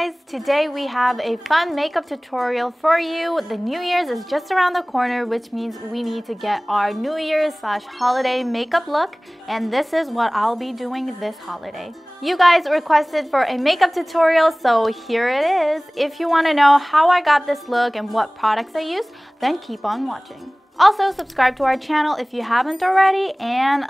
guys! Today we have a fun makeup tutorial for you. The New Year's is just around the corner, which means we need to get our New Year's slash holiday makeup look, and this is what I'll be doing this holiday. You guys requested for a makeup tutorial, so here it is. If you want to know how I got this look and what products I use, then keep on watching. Also, subscribe to our channel if you haven't already, and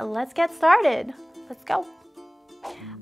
let's get started. Let's go.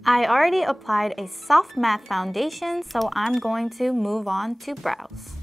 I already applied a soft matte foundation, so I'm going to move on to brows.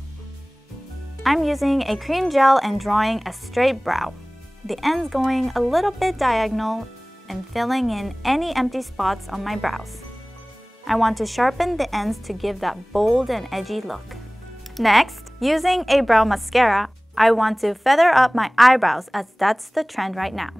I'm using a cream gel and drawing a straight brow. The ends going a little bit diagonal and filling in any empty spots on my brows. I want to sharpen the ends to give that bold and edgy look. Next, using a brow mascara, I want to feather up my eyebrows as that's the trend right now.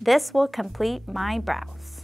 This will complete my brows.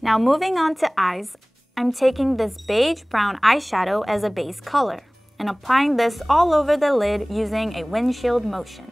Now moving on to eyes, I'm taking this beige brown eyeshadow as a base color and applying this all over the lid using a windshield motion.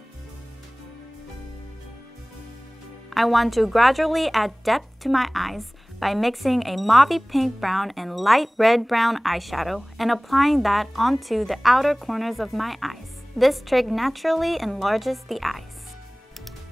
I want to gradually add depth to my eyes by mixing a mauve pink brown and light red brown eyeshadow and applying that onto the outer corners of my eyes. This trick naturally enlarges the eyes.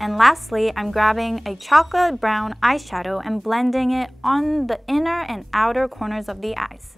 And lastly, I'm grabbing a chocolate brown eyeshadow and blending it on the inner and outer corners of the eyes.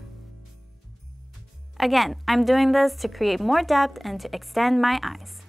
Again, I'm doing this to create more depth and to extend my eyes.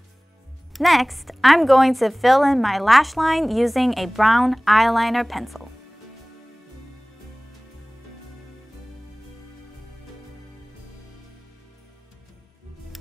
Next, I'm going to fill in my lash line using a brown eyeliner pencil.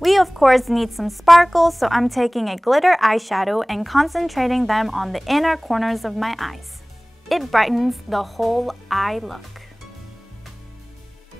We of course need some sparkles, so I'm taking a glitter eyeshadow and concentrating them on the inner corners of my eyes. It brightens the whole eye look.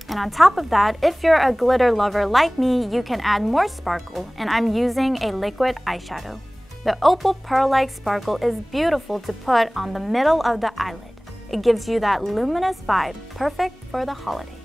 And on top of that, if you're a glitter lover like me, you can add more sparkle, and I'm using a liquid eyeshadow. The opal pearl-like sparkle is beautiful to put on the middle of the eyelid. It gives you that luminous vibe, perfect for the holidays.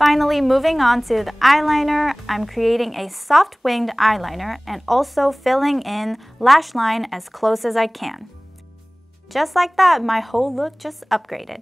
Finally, moving on to the eyeliner, I'm creating a soft winged eyeliner and also filling in lash line as close as I can. Just like that, my whole look just upgraded.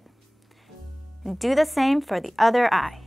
Do the same for the other eye.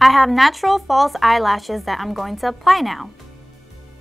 I have natural false eyelashes that I'm going to apply now.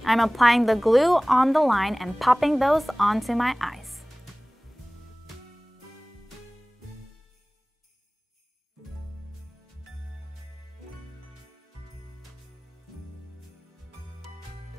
I'm applying the glue on the line and popping those onto my eyes.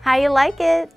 How you like it?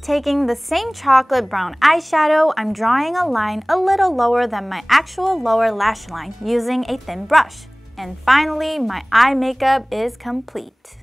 Taking the same chocolate brown eyeshadow, I'm drawing a line a little lower than my actual lower lash line using a thin brush. And finally, my eye makeup is complete.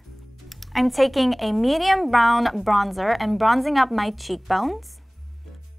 I'm taking a medium brown bronzer and bronzing up my cheekbones,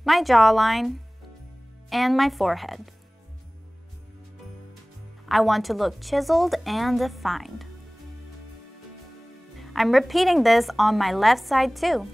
my jawline, and my forehead. I want to look chiseled and defined. I'm repeating this on my left side too.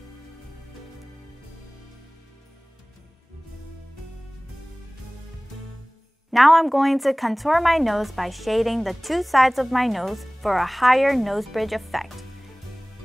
Now I'm going to contour my nose by shading the two sides of my nose for a higher nose bridge effect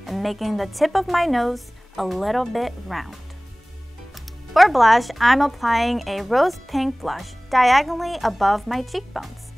and making the tip of my nose a little bit round. For blush, I'm applying a rose pink blush diagonally above my cheekbones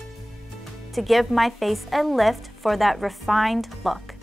to give my face a lift for that refined look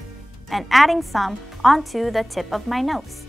and adding some onto the tip of my nose.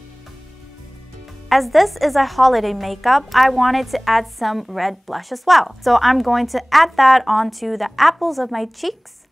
As this is a holiday makeup, I wanted to add some red blush as well. So I'm going to add that onto the apples of my cheeks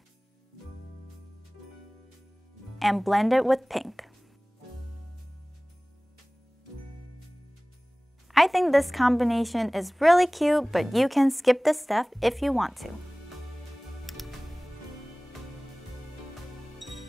and blend it with pink. I think this combination is really cute, but you can skip this step if you want to.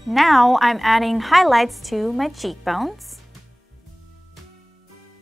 Now I'm adding highlights to my cheekbones,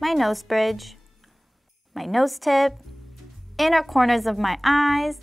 my nose bridge, my nose tip, inner corners of my eyes,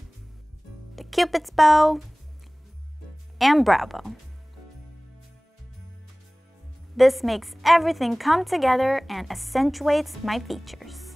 the cupid's bow, and brow bone. This makes everything come together and accentuates my features.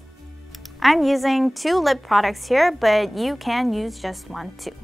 I'm using two lip products here, but you can use just one too.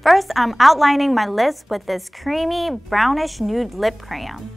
First, I'm outlining my lips with this creamy brownish nude lip crayon.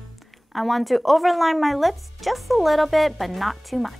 I want to overline my lips just a little bit, but not too much.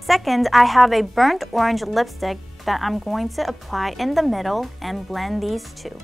Second, I have a burnt orange lipstick that I'm going to apply in the middle and blend these two.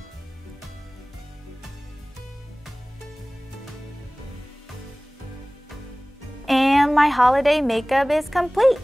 And my holiday makeup is complete.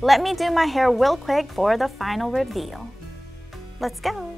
Let me do my hair real quick for the final reveal. Let's go.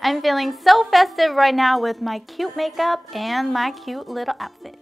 I'm feeling so festive right now with my cute makeup and my cute little outfit.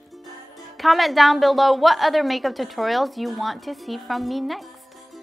Comment down below what other makeup tutorials you want to see from me next.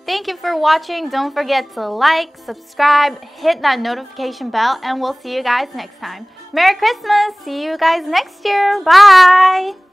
Thank you for watching. Don't forget to like, subscribe, hit that notification bell, and we'll see you guys next time. Merry Christmas! See you guys next year. Bye!